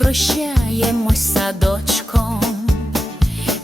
прощаємось садочком,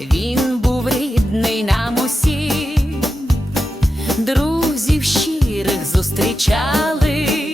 він був рідний нам усім, друзів щирих зустрічали,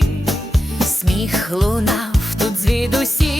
сміх лунав тут звідусіль.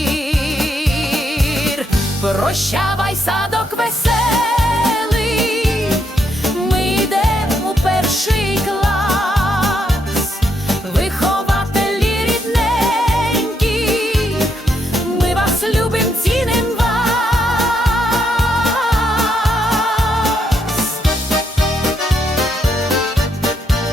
Прощавай, садок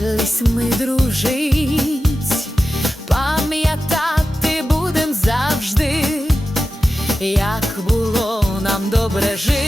навчились ми дружить, пам'ятати будем завжди, як було нам добре жить.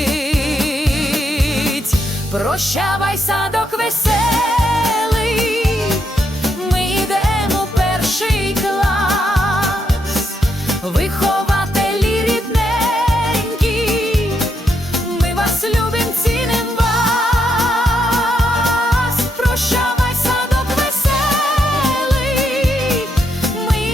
Прощавай, садок веселий,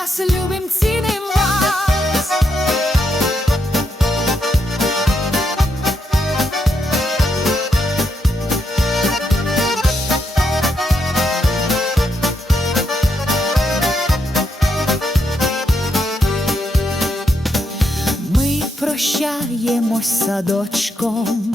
вас любим, ціним вас. Ми прощаємось садочком,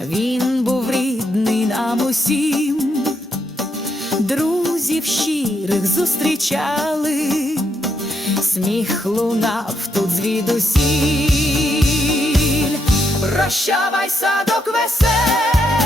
він був рідний нам усім, друзів щирих зустрічали, сміх лунав тут звідусіль. Прощавай, садок веселий,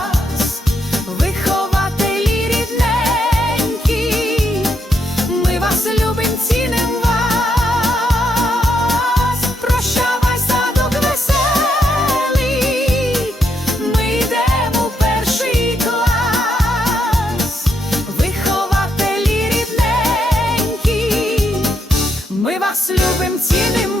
нас любим ціним.